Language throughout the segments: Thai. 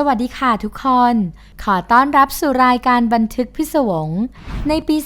สวัสดีค่ะทุกคน ขอต้อนรับสู่รายการบันทึกพิศวง ในปี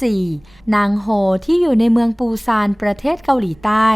2014 นางโฮที่อยู่ในเมืองปูซานประเทศเกาหลีใต้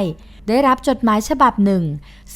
ได้รับจดหมายฉบับหนึ่ง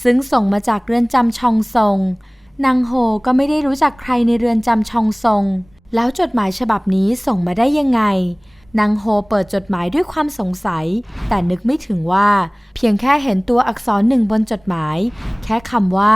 ซึ่งส่งมาจากเรือนจำชองซง นางโฮก็ไม่ได้รู้จักใครในเรือนจำชองซง แล้วจดหมายฉบับนี้ส่งมาได้ยังไง นางโฮเปิดจดหมายด้วยความสงสัย แต่นึกไม่ถึงว่า เพียงแค่เห็นตัวอักษรหนึ่งบนจดหมาย แค่คำว่า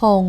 ฮง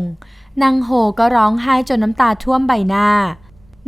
นางโฮก็ร้องไห้จนน้ำตาท่วมใบหน้า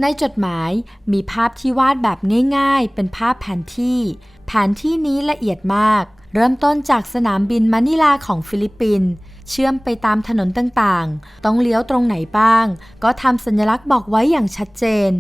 ในจดหมายมีภาพที่วาดแบบง่ายๆ เป็นภาพแผนที่ แผนที่นี้ละเอียดมาก เริ่มต้นจากสนามบินมะนิลาของฟิลิปปินส์เชื่อมไปตามถนนต่างๆ ต้องเลี้ยวตรงไหนบ้าง ก็ทำสัญลักษณ์บอกไว้อย่างชัดเจน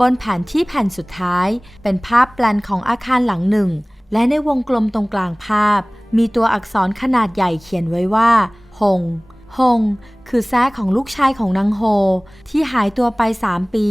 บนแผนที่แผ่นสุดท้าย เป็นภาพแปลนของอาคารหลังหนึ่ง และในวงกลมตรงกลางภาพ มีตัวอักษรขนาดใหญ่เขียนไว้ว่าฮง ฮงคือแท้ของลูกชายของนางโฮ ที่หายตัวไป 3 ปี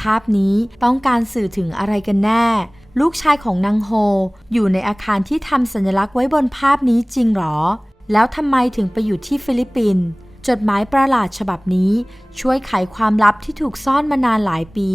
ภาพนี้ต้องการสื่อถึงอะไรกันแน่ ลูกชายของนางโฮ อยู่ในอาคารที่ทำสัญลักษณ์ไว้บนภาพนี้จริงหรอ แล้วทำไมถึงไปอยู่ที่ฟิลิปปินส์จดหมายประหลาดฉบับนี้ ช่วยไขความลับที่ถูกซ่อนมานานหลายปี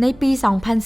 ในปี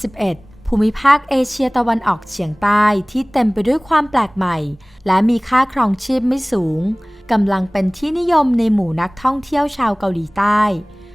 2011 ภูมิภาคเอเชียตะวันออกเฉียงใต้ที่เต็มไปด้วยความแปลกใหม่ และมีค่าครองชีพไม่สูงกำลังเป็นที่นิยมในหมู่นักท่องเที่ยวชาวเกาหลีใต้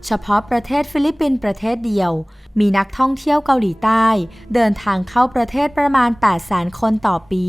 เฉพาะประเทศฟิลิปปินส์ประเทศเดียว มีนักท่องเที่ยวเกาหลีใต้ เดินทางเข้าประเทศประมาณ 800,000 คนต่อปี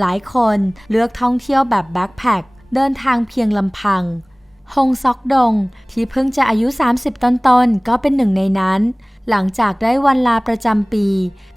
หลายคนเลือกท่องเที่ยวแบบแบ็คแพคเดินทางเพียงลำพังฮงซอกดงที่เพิ่งจะอายุ 30 ต้นๆ ก็เป็นหนึ่งในนั้น หลังจากได้วันลาประจำปี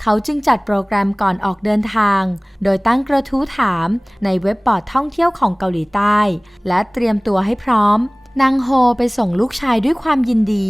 เขาจึงจัดโปรแกรมก่อนออกเดินทาง โดยตั้งกระทู้ถามในเว็บบอร์ดท่องเที่ยวของเกาหลีใต้ และเตรียมตัวให้พร้อมนางโฮไปส่งลูกชายด้วยความยินดี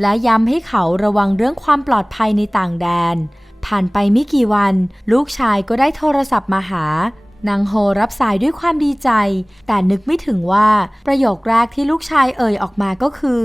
และย้ำให้เขาระวังเรื่องความปลอดภัยในต่างแดน ผ่านไปไม่กี่วัน ลูกชายก็ได้โทรศัพท์มาหานางโฮรับสายด้วยความดีใจ แต่นึกไม่ถึงว่าประโยคแรกที่ลูกชายเอ่ยออกมาก็คือ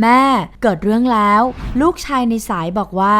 แม่เกิดเรื่องแล้ว ลูกชายในสายบอกว่า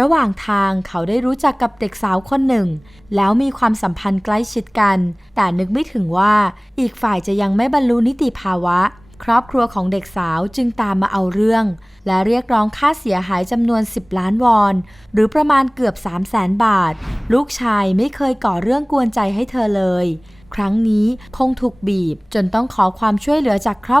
ระหว่างทางเขาได้รู้จักกับเด็กสาวคนหนึ่ง แล้วมีความสัมพันธ์ใกล้ชิดกัน แต่นึกไม่ถึงว่าอีกฝ่ายจะยังไม่บรรลุนิติภาวะ ครอบครัวของเด็กสาวจึงตามมาเอาเรื่อง และเรียกร้องค่าเสียหายจำนวน 10 ล้านวอน หรือประมาณเกือบ 3 0 0แสนบาท ลูกชายไม่เคยก่อเรื่องกวนใจให้เธอเลย ครั้งนี้คงถูกบีบจนต้องขอความช่วยเหลือจากครอ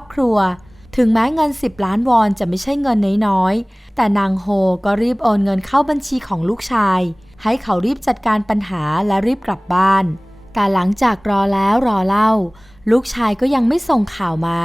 บครัว ถึงแม้เงิน 10 ล้านวอนจะไม่ใช่เงินน้อยๆ แต่นางโฮก็รีบโอนเงินเข้าบัญชีของลูกชาย ให้เขารีบจัดการปัญหาและรีบกลับบ้าน แต่หลังจากรอแล้วรอเล่า ลูกชายก็ยังไม่ส่งข่าวมา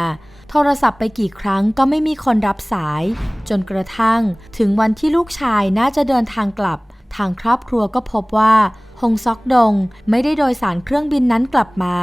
โทรศัพท์ไปกี่ครั้งก็ไม่มีคนรับสาย จนกระทั่ง ถึงวันที่ลูกชายน่าจะเดินทางกลับ ทางครอบครัวก็พบว่าฮงซอกดงไม่ได้โดยสารเครื่องบินนั้นกลับมา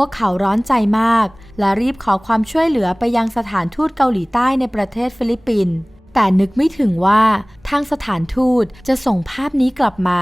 วกเขาร้อนใจมาก และรีบขอความช่วยเหลือไปยังสถานทูตเกาหลีใต้ในประเทศฟิลิปปินส์แต่นึกไม่ถึงว่าทางสถานทูตจะส่งภาพนี้กลับมา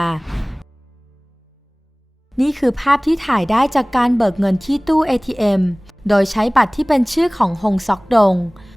นี่คือภาพที่ถ่ายได้จากการเบิกเงินที่ตู้ ATM โดยใช้บัตรที่เป็นชื่อของฮงซอกดง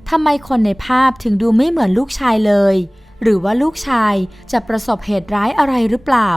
ทำไมคนในภาพถึงดูไม่เหมือนลูกชายเลย หรือว่าลูกชายจะประสบเหตุร้ายอะไรหรือเปล่า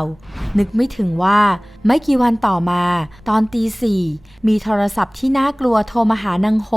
นึกไม่ถึงว่าไม่กี่วันต่อมา ตอนตีสี่มีโทรศัพท์ที่น่ากลัวโทรมาหานางโฮ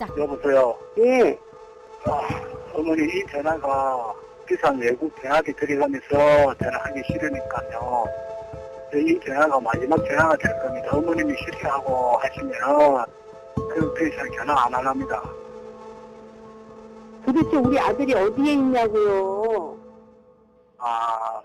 จาก 여보세요. 예, 아, 어머니 이 전화가 비싼 외국 대학에 들어가면서 전화하기 싫으니까요. 이 전화가 마지막 전화가 될 겁니다. 어머님이 싫어하고 하시면 그럼 더 이상 전화 안 합니다. 도대체 우리 아들이 어디에 있냐고요. 아,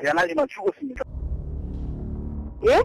미안하지만 죽었습니다. 예?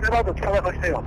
때라도 찾아가세요.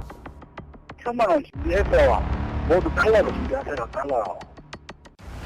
천만 원 준비해서 모두 달라고 준비하세요. 달러.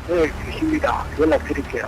네, 계십니다. 연락 드릴게요.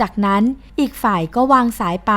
จากนั้นอีกฝ่ายก็วางสายไป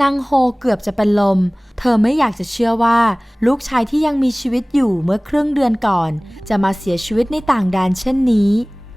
นางโฮเกือบจะเป็นลม เธอไม่อยากจะเชื่อว่า ลูกชายที่ยังมีชีวิตอยู่เมื่อครึ่งเดือนก่อน จะมาเสียชีวิตในต่างแดนเช่นนี้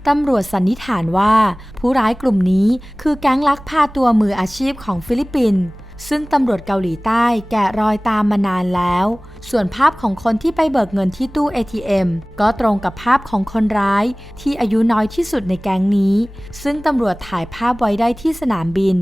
ตำรวจสันนิษฐานว่า ผู้ร้ายกลุ่มนี้คือแก๊งลักพาตัวมืออาชีพของฟิลิปปินส์ ซึ่งตำรวจเกาหลีใต้แกะรอยตามมานานแล้ว ส่วนภาพของคนที่ไปเบิกเงินที่ตู้ ATM ก็ตรงกับภาพของคนร้าย ที่อายุน้อยที่สุดในแก๊งนี้ ซึ่งตำรวจถ่ายภาพไว้ได้ที่สนามบิน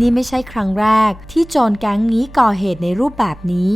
นี่ไม่ใช่ครั้งแรกที่โจรแก๊งนี้ก่อเหตุในรูปแบบนี้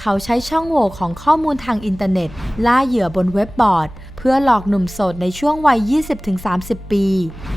เขาใช้ช่องโหว่ของข้อมูลทางอินเทอร์เน็ต ล่าเหยื่อบนเว็บบอร์ด เพื่อหลอกหนุ่มโสดในช่วงวัย 20-30 ปี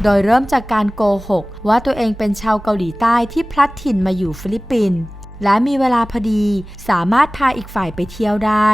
โดยเริ่มจากการโกหก ว่าตัวเองเป็นชาวเกาหลีใต้ที่พลัดถิ่นมาอยู่ฟิลิปปินส์และมีเวลาพอดี สามารถพาอีกฝ่ายไปเที่ยวได้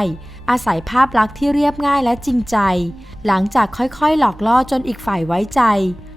อาศัยภาพลักษณ์ที่เรียบง่ายและจริงใจ หลังจากค่อยๆ หลอกล่อจนอีกฝ่ายไว้ใจ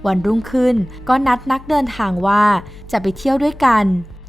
วันรุ่งขึ้นก็นัดนักเดินทางว่าจะไปเที่ยวด้วยกัน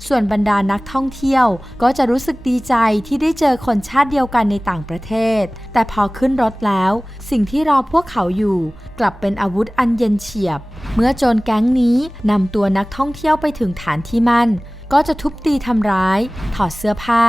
ส่วนบรรดานักท่องเที่ยว ก็จะรู้สึกดีใจที่ได้เจอคนชาติเดียวกันในต่างประเทศ แต่พอขึ้นรถแล้ว สิ่งที่รอพวกเขาอยู่ กลับเป็นอาวุธอันเย็นเฉียบ เมื่อโจรแก๊งนี้นำตัวนักท่องเที่ยวไปถึงฐานที่มั่น ก็จะทุบตีทำร้าย ถอดเสื้อผ้า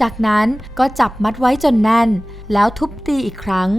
จากนั้นก็จับมัดไว้จนแน่น แล้วทุบตีอีกครั้ง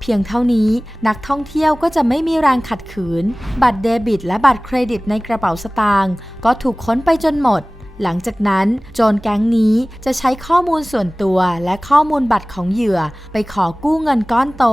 เพียงเท่านี้นักท่องเที่ยวก็จะไม่มีแรงขัดขืน บัตรเดบิตและบัตรเครดิตในกระเป๋าสตางค์ก็ถูกค้นไปจนหมด หลังจากนั้นโจรแก๊งนี้จะใช้ข้อมูลส่วนตัวและข้อมูลบัตรของเหยื่อ ไปขอกู้เงินก้อนโต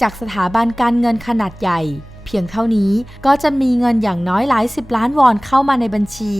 จากสถาบันการเงินขนาดใหญ่ เพียงเท่านี้ก็จะมีเงินอย่างน้อยหลายสิบล้านวอนเข้ามาในบัญชี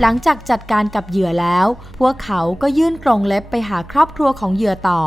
หลังจากจัดการกับเหยื่อแล้ว พวกเขาก็ยื่นกรงเล็บไปหาครอบครัวของเหยื่อต่อ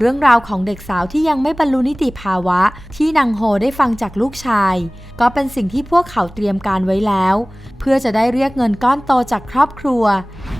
เรื่องราวของเด็กสาวที่ยังไม่บรรลุนิติภาวะ ที่นางโฮได้ฟังจากลูกชาย ก็เป็นสิ่งที่พวกเขาเตรียมการไว้แล้ว เพื่อจะได้เรียกเงินก้อนโตจากครอบครัว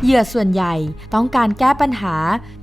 เหยื่อส่วนใหญ่ต้องการแก้ปัญหา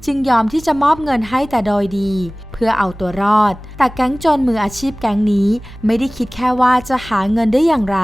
จึงยอมที่จะมอบเงินให้แต่โดยดี เพื่อเอาตัวรอด แต่แก๊งโจรมืออาชีพแก๊งนี้ ไม่ได้คิดแค่ว่าจะหาเงินได้อย่างไร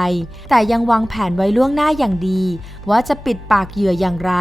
แต่ยังวางแผนไว้ล่วงหน้าอย่างดี ว่าจะปิดปากเหยื่ออย่างไร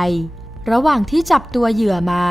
ระหว่างที่จับตัวเหยื่อมา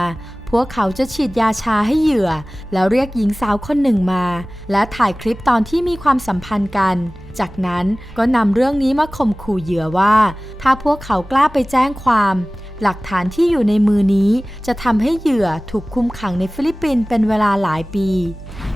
พวกเขาจะฉีดยาชาให้เหยื่อ แล้วเรียกหญิงสาวคนหนึ่งมา และถ่ายคลิปตอนที่มีความสัมพันธ์กัน จากนั้นก็นำเรื่องนี้มาข่มขู่เหยื่อว่า ถ้าพวกเขากล้าไปแจ้งความ หลักฐานที่อยู่ในมือนี้จะทำให้เหยื่อถูกคุมขังในฟิลิปปินส์เป็นเวลาหลายปี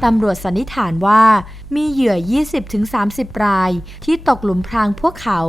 ตำรวจสันนิษฐานว่ามีเหยื่อ 20-30 ราย ที่ตกหลุมพรางพวกเขา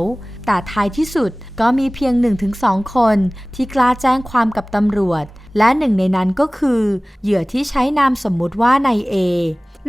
แต่ท้ายที่สุดก็มีเพียง 1-2 คนที่กล้าแจ้งความกับตำรวจ และหนึ่งในนั้นก็คือ เหยื่อที่ใช้นามสมมุติว่านายเอ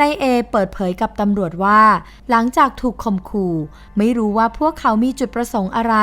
นายเอเปิดเผยกับตำรวจว่า หลังจากถูกข่มขู่ ไม่รู้ว่าพวกเขามีจุดประสงค์อะไร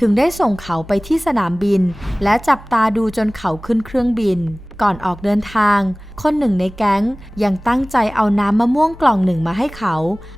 ถึงได้ส่งเขาไปที่สนามบิน และจับตาดูจนเขาขึ้นเครื่องบิน ก่อนออกเดินทาง คนหนึ่งในแก๊งยังตั้งใจเอาน้ำมะม่วงกล่องหนึ่งมาให้เขา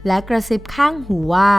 และกระซิบข้างหูว่า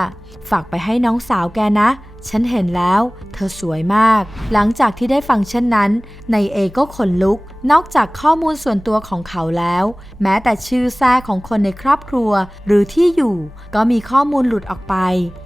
ฝากไปให้น้องสาวแกนะ ฉันเห็นแล้ว เธอสวยมาก หลังจากที่ได้ฟังเช่นนั้นนายเอก็ขนลุก นอกจากข้อมูลส่วนตัวของเขาแล้ว แม้แต่ชื่อแท้ของคนในครอบครัว หรือที่อยู่ ก็มีข้อมูลหลุดออกไป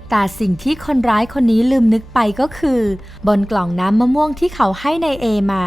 แต่สิ่งที่คนร้ายคนนี้ลืมนึกไปก็คือ บนกล่องน้ำมะม่วงที่เขาให้ในเอมา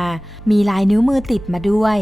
มีลายนิ้วมือติดมาด้วย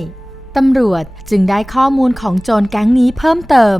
ตำรวจจึงได้ข้อมูลของโจรแก๊งนี้เพิ่มเติม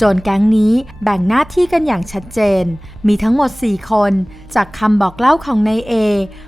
จรแก๊งนี้แบ่งหน้าที่กันอย่างชัดเจน มีทั้งหมด 4 คน จากคำบอกเล่าของนายเอ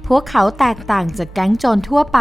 พวกเขาแตกต่างจากแก๊งโจรทั่วไป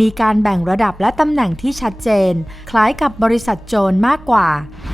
มีการแบ่งระดับและตำแหน่งที่ชัดเจน คล้ายกับบริษัทโจรมากกว่า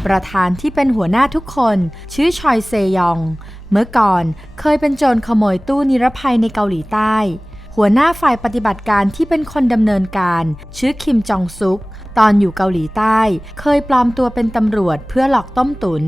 ประธานที่เป็นหัวหน้าทุกคน ชื่อชอยเซยอง เมื่อก่อนเคยเป็นโจรขโมยตู้นิรภัยในเกาหลีใต้ หัวหน้าฝ่ายปฏิบัติการที่เป็นคนดำเนินการ ชื่อคิมจองซุก ตอนอยู่เกาหลีใต้ เคยปลอมตัวเป็นตำรวจเพื่อหลอกต้มตุน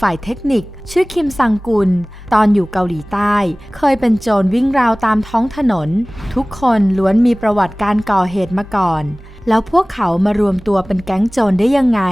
ฝ่ายเทคนิค ชื่อคิมซังกุล ตอนอยู่เกาหลีใต้ เคยเป็นโจรวิ่งราวตามท้องถนน ทุกคนล้วนมีประวัติการก่อเหตุมาก่อน แล้วพวกเขามารวมตัวเป็นแก๊งโจรได้ยังไง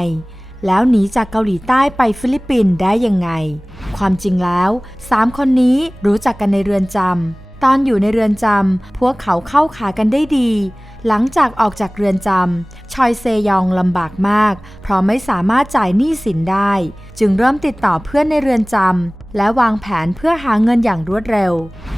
แล้วหนีจากเกาหลีใต้ไปฟิลิปปินส์ได้ยังไง ความจริงแล้วสามคนนี้รู้จักกันในเรือนจำ ตอนอยู่ในเรือนจำพวกเขาเข้าขากันได้ดี หลังจากออกจากเรือนจำชอยเซยองลำบากมาก เพราะไม่สามารถจ่ายหนี้สินได้ จึงเริ่มติดต่อเพื่อนในเรือนจำและวางแผนเพื่อหาเงินอย่างรวดเร็ว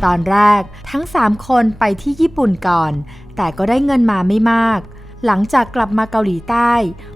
ตอนแรกทั้ง 3 คนไปที่ญี่ปุ่นก่อน แต่ก็ได้เงินมาไม่มาก หลังจากกลับมาเกาหลีใต้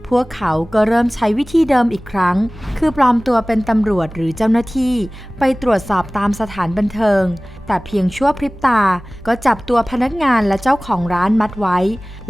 พวกเขาก็เริ่มใช้วิธีเดิมอีกครั้ง คือปลอมตัวเป็นตำรวจหรือเจ้าหน้าที่ ไปตรวจสอบตามสถานบันเทิง แต่เพียงชั่วพริบตา ก็จับตัวพนักงานและเจ้าของร้านมัดไว้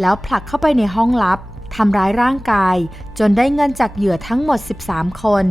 แล้วผลักเข้าไปในห้องลับทำร้ายร่างกาย จนได้เงินจากเหยื่อทั้งหมด 13 คน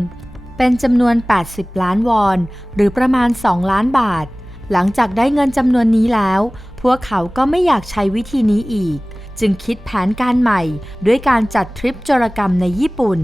เป็นจำนวน 80 ล้านวอน หรือประมาณ 2 ล้านบาท หลังจากได้เงินจำนวนนี้แล้ว พวกเขาก็ไม่อยากใช้วิธีนี้อีก จึงคิดแผนการใหม่ ด้วยการจัดทริปจรกรรมในญี่ปุ่น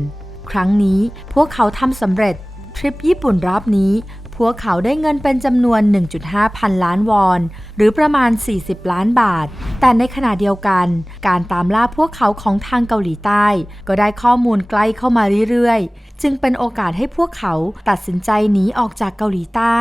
ครั้งนี้พวกเขาทำสำเร็จ ทริปญี่ปุ่นรอบนี้ พวกเขาได้เงินเป็นจำนวน 1.5 พันล้านวอน หรือประมาณ 40 ล้านบาท แต่ในขณะเดียวกัน การตามล่าพวกเขาของทางเกาหลีใต้ ก็ได้ข้อมูลใกล้เข้ามาเรื่อยๆ จึงเป็นโอกาสให้พวกเขาตัดสินใจหนีออกจากเกาหลีใต้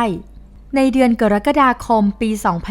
ในเดือนกรกฎาคมปี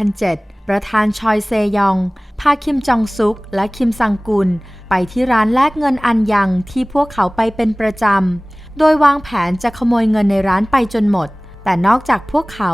2007 ประธานชอยเซยอง พาคิมจองซุกและคิมซังกุล ไปที่ร้านแลกเงินอันยังที่พวกเขาไปเป็นประจำ โดยวางแผนจะขโมยเงินในร้านไปจนหมด แต่นอกจากพวกเขา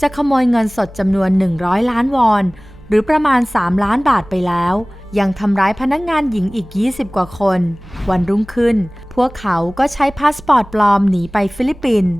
จะขโมยเงินสดจำนวน 100 ล้านวอน หรือประมาณ 3 ล้านบาทไปแล้ว ยังทำร้ายพนักงานหญิงอีก 20 กว่าคน วันรุ่งขึ้น พวกเขาก็ใช้พาสปอร์ตปลอมหนีไปฟิลิปปินส์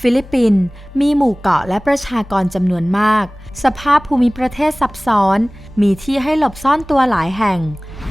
ฟิลิปปินส์มีหมู่เกาะและประชากรจำนวนมาก สภาพภูมิประเทศซับซ้อน มีที่ให้หลบซ่อนตัวหลายแห่ง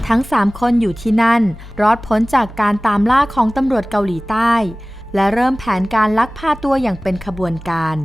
ทั้ง 3 คนอยู่ที่นั่น รอดพ้นจากการตามล่าของตำรวจเกาหลีใต้ และเริ่มแผนการลักพาตัวอย่างเป็นขบวนการ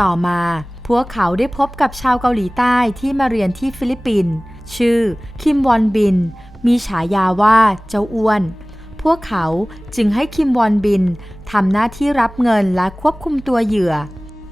ต่อมาพวกเขาได้พบกับชาวเกาหลีใต้ที่มาเรียนที่ฟิลิปปินส์ชื่อ คิมวอนบิน มีฉายาว่าเจ้าอ้วน พวกเขาจึงให้คิมวอนบินทำหน้าที่รับเงินและควบคุมตัวเหยื่อ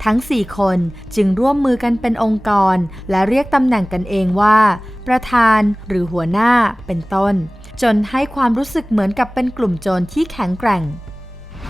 ทั้ง 4 คนจึงร่วมมือกันเป็นองค์กร และเรียกตำแหน่งกันเองว่า ประธานหรือหัวหน้าเป็นต้น จนให้ความรู้สึกเหมือนกับเป็นกลุ่มโจรที่แข็งแกร่ง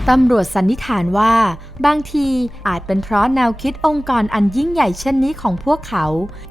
ตำรวจสันนิษฐานว่า บางทีอาจเป็นเพราะแนวคิดองค์กรอันยิ่งใหญ่เช่นนี้ของพวกเขา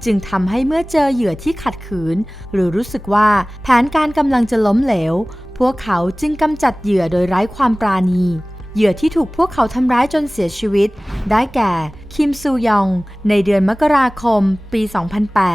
จึงทำให้เมื่อเจอเหยื่อที่ขัดขืน หรือรู้สึกว่าแผนการกำลังจะล้มเหลว พวกเขาจึงกำจัดเหยื่อโดยไร้ความปราณี เหยื่อที่ถูกพวกเขาทำร้ายจนเสียชีวิต ได้แก่ คิมซูยอง ในเดือนมกราคม ปี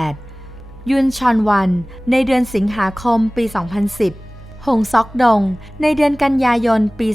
2008 ยุนชอนวัน ในเดือนสิงหาคม ปี 2010 หงซอกดง ในเดือนกันยายน ปี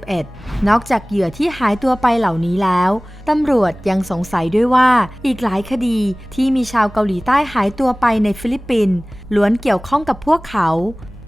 2011 นอกจากเหยื่อที่หายตัวไปเหล่านี้แล้ว ตำรวจยังสงสัยด้วยว่า อีกหลายคดีที่มีชาวเกาหลีใต้หายตัวไปในฟิลิปปินส์ล้วนเกี่ยวข้องกับพวกเขา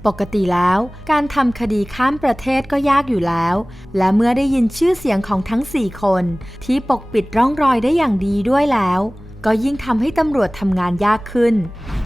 ปกติแล้วการทำคดีข้ามประเทศก็ยากอยู่แล้ว และเมื่อได้ยินชื่อเสียงของทั้ง 4 คน ที่ปกปิดร่องรอยได้อย่างดีด้วยแล้ว ก็ยิ่งทำให้ตำรวจทำงานยากขึ้น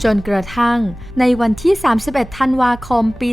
จนกระทั่ง ในวันที่ 31 ธันวาคม ปี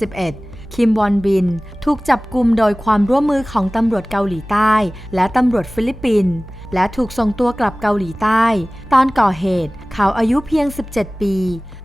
2011 คิมวอนบิน ถูกจับกลุ่มโดยความร่วมมือของตำรวจเกาหลีใต้ และตำรวจฟิลิปปินส์และถูกส่งตัวกลับเกาหลีใต้ ตอนก่อเหตุ เขาอายุเพียง 17 ปี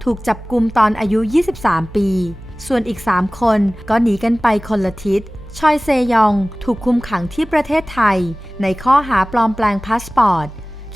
ถูกจับกลุ่มตอนอายุ 23 ปี ส่วนอีก 3 คนก็หนีกันไปคนละทิศชอยเซยองถูกคุมขังที่ประเทศไทย ในข้อหาปลอมแปลงพาสปอร์ต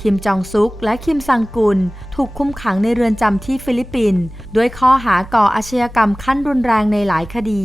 คิมจองซุก และคิมซังกุล ถูกคุมขังในเรือนจำที่ฟิลิปปินส์ด้วยข้อหาก่ออาชญากรรมขั้นรุนแรงในหลายคดี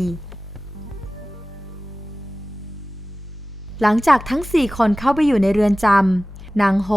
หลังจากทั้ง 4 คนเข้าไปอยู่ในเรือนจำนางโฮ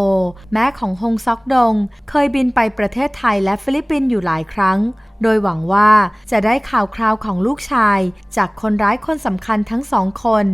แม่ของฮงซอกดง เคยบินไปประเทศไทยและฟิลิปปินส์อยู่หลายครั้ง โดยหวังว่าจะได้ข่าวคราวของลูกชาย จากคนร้ายคนสำคัญทั้งสองคน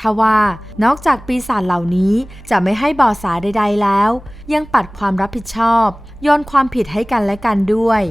ทว่านอกจากปีศาจเหล่านี้จะไม่ให้บอสาใด ๆ แล้ว ยังปัดความรับผิดชอบโยนความผิดให้กันและกันด้วย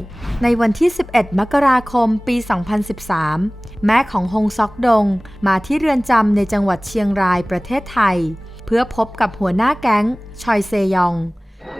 ในวันที่ 11 มกราคมปี 2013 แม่ของฮงซอกดง มาที่เรือนจำในจังหวัดเชียงรายประเทศไทย เพื่อพบกับหัวหน้าแก๊ง ชอยเซยอง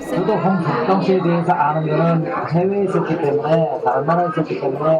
ซึ่งต้องคงต้องชีดีสะอาดเลยใช้วิสิบเต็นแม่สามารถสกิเต็นแม่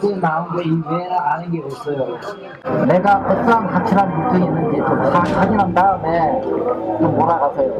스에 나온 거 이외에는 아는 게 없어요. 내가 어떠한 확실한 물증이 있는지 좀 다 확인한 다음에 좀 몰아가세요.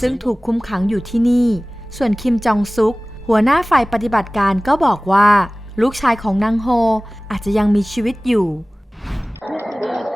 ซึ่งถูกคุมขังอยู่ที่นี่ ส่วนคิมจองซุก หัวหน้าฝ่ายปฏิบัติการก็บอกว่า ลูกชายของนางโฮ อาจจะยังมีชีวิตอยู่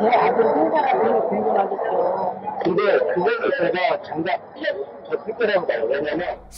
제 아들 혼자가 되게 궁금하겠죠. 근데 그거를 제가 정작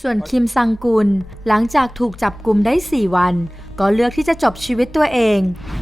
ส่วนคิมซังกุล หลังจากถูกจับกลุมได้ 4 วัน ก็เลือกที่จะจบชีวิตตัวเอง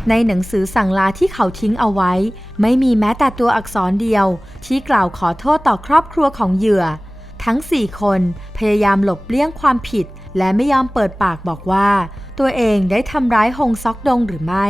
ในหนังสือสั่งลาที่เขาทิ้งเอาไว้ ไม่มีแม้แต่ตัวอักษรเดียว ที่กล่าวขอโทษต่อครอบครัวของเหยื่อ ทั้ง 4 คนพยายามหลบเลี่ยงความผิด และไม่ยอมเปิดปากบอกว่า ตัวเองได้ทำร้ายฮงซอกดงหรือไม่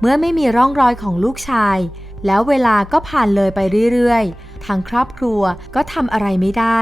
เมื่อไม่มีร่องรอยของลูกชาย แล้วเวลาก็ผ่านเลยไปเรื่อยๆ ทางครอบครัวก็ทำอะไรไม่ได้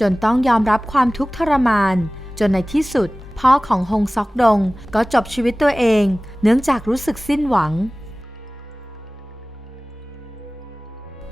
จนต้องยอมรับความทุกข์ทรมาน จนในที่สุด พ่อของฮงซอกดงก็จบชีวิตตัวเอง เนื่องจากรู้สึกสิ้นหวัง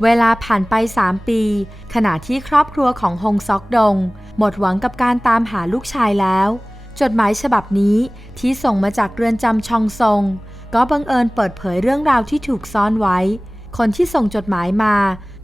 เวลาผ่านไป 3 ปี ขณะที่ครอบครัวของฮงซอกดง หมดหวังกับการตามหาลูกชายแล้ว จดหมายฉบับนี้ที่ส่งมาจากเรือนจำชองซงก็บังเอิญเปิดเผยเรื่องราวที่ถูกซ่อนไว้ คนที่ส่งจดหมายมา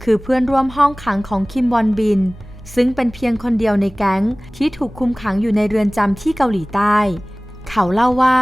คือเพื่อนร่วมห้องขังของคิมวอนบิน ซึ่งเป็นเพียงคนเดียวในแก๊งที่ถูกคุมขังอยู่ในเรือนจำที่เกาหลีใต้ เขาเล่าว่า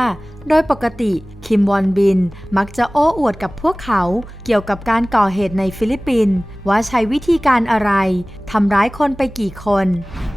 โดยปกติคิมวอนบินมักจะโอ้อวดกับพวกเขาเกี่ยวกับการก่อเหตุในฟิลิปปินส์ว่าใช้วิธีการอะไรทำร้ายคนไปกี่คน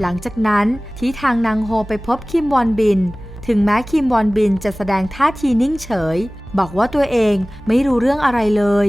หลังจากนั้นที่ทางนางโฮไปพบคิมวอนบินถึงแม้คิมวอนบินจะแสดงท่าทีนิ่งเฉย บอกว่าตัวเองไม่รู้เรื่องอะไรเลย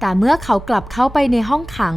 แต่เมื่อเขากลับเข้าไปในห้องขัง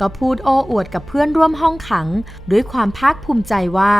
ก็พูดโอ้อวดกับเพื่อนร่วมห้องขัง ด้วยความภาคภูมิใจว่า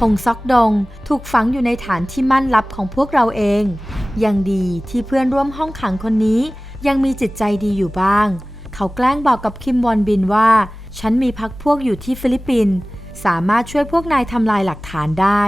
ฮงซอกดงถูกฝังอยู่ในฐานที่มั่นลับของพวกเราเอง ยังดีที่เพื่อนร่วมห้องขังคนนี้ ยังมีจิตใจดีอยู่บ้าง เขาแกล้งบอกกับคิมวอนบินว่า ฉันมีพักพวกอยู่ที่ฟิลิปปินส์สามารถช่วยพวกนายทำลายหลักฐานได้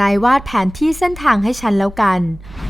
นายวาดแผนที่เส้นทางให้ฉันแล้วกัน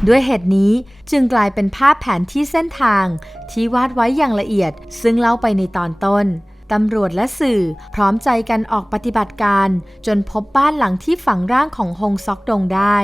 ด้วยเหตุนี้จึงกลายเป็นภาพแผนที่เส้นทาง ที่วาดไว้อย่างละเอียด ซึ่งเล่าไปในตอนต้นตำรวจและสื่อพร้อมใจกันออกปฏิบัติการ จนพบบ้านหลังที่ฝังร่างของฮงซอกดงได้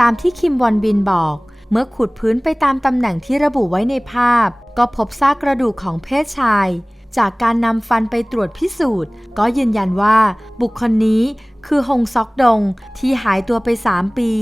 ตามที่คิมวอนบินบอก เมื่อขุดพื้นไปตามตำแหน่งที่ระบุไว้ในภาพ ก็พบซากกระดูกของเพศชาย จากการนำฟันไปตรวจพิสูจน์ ก็ยืนยันว่า บุคคลนี้คือฮงซอกดงที่หายตัวไป 3 ปี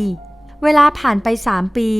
เวลาผ่านไป 3 ปี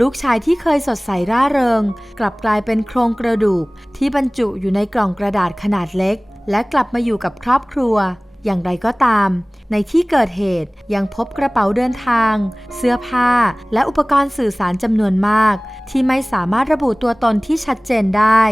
ลูกชายที่เคยสดใสร่าเริง กลับกลายเป็นโครงกระดูกที่บรรจุอยู่ในกล่องกระดาษขนาดเล็ก และกลับมาอยู่กับครอบครัว อย่างไรก็ตาม ในที่เกิดเหตุยังพบกระเป๋าเดินทาง เสื้อผ้า และอุปกรณ์สื่อสารจำนวนมาก ที่ไม่สามารถระบุตัวตนที่ชัดเจนได้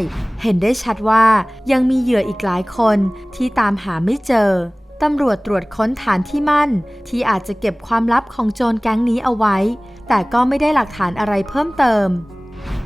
เห็นได้ชัดว่ายังมีเหยื่ออีกหลายคนที่ตามหาไม่เจอตำรวจตรวจค้นฐานที่มั่น ที่อาจจะเก็บความลับของโจรแก๊งนี้เอาไว้ แต่ก็ไม่ได้หลักฐานอะไรเพิ่มเติม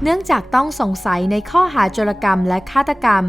เนื่องจากต้องสงสัยในข้อหาโจรกรรมและฆาตกรรม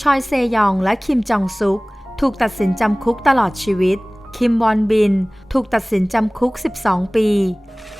ชอยเซยองและคิมจองซุก ถูกตัดสินจำคุกตลอดชีวิต คิมวอนบิน ถูกตัดสินจำคุก 12 ปี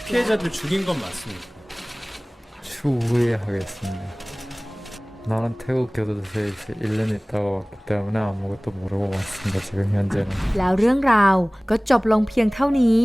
피해자들 죽인 건 맞습니까? 후회하겠습니다. 나는 태국 교도소에 이제 1년 있다가 왔기 때문에 아무것도 모르고 왔습니다. 지금 현재는. แล้วเรื่องราวก็จบลงเพียงเท่านี้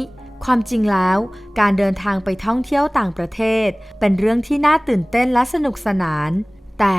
ความจริงแล้ว การเดินทางไปท่องเที่ยวต่างประเทศ เป็นเรื่องที่น่าตื่นเต้นและสนุกสนาน แต่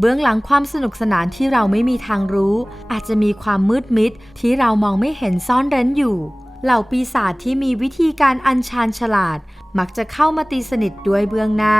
เบื้องหลังความสนุกสนานที่เราไม่มีทางรู้ อาจจะมีความมืดมิดที่เรามองไม่เห็นซ่อนเร้นอยู่ เหล่าปีศาจที่มีวิธีการอัญชานฉลาด มักจะเข้ามาตีสนิทด้วยเบื้องหน้า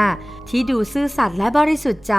ที่ดูซื่อสัตย์และบริสุทธิ์ใจ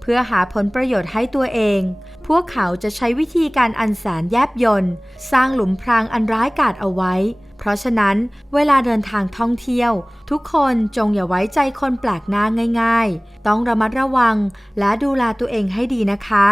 เพื่อหาผลประโยชน์ให้ตัวเอง พวกเขาจะใช้วิธีการอันแสนแยบยนต์สร้างหลุมพรางอันร้ายกาจเอาไว้ เพราะฉะนั้นเวลาเดินทางท่องเที่ยว ทุกคนจงอย่าไว้ใจคนแปลกหน้าง่าย ๆ ต้องระมัดระวังและดูแลตัวเองให้ดีนะคะ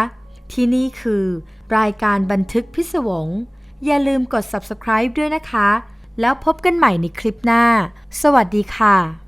ที่นี่คือ รายการบันทึกพิศวง อย่าลืมกด subscribe ด้วยนะคะ แล้วพบกันใหม่ในคลิปหน้า สวัสดีค่ะ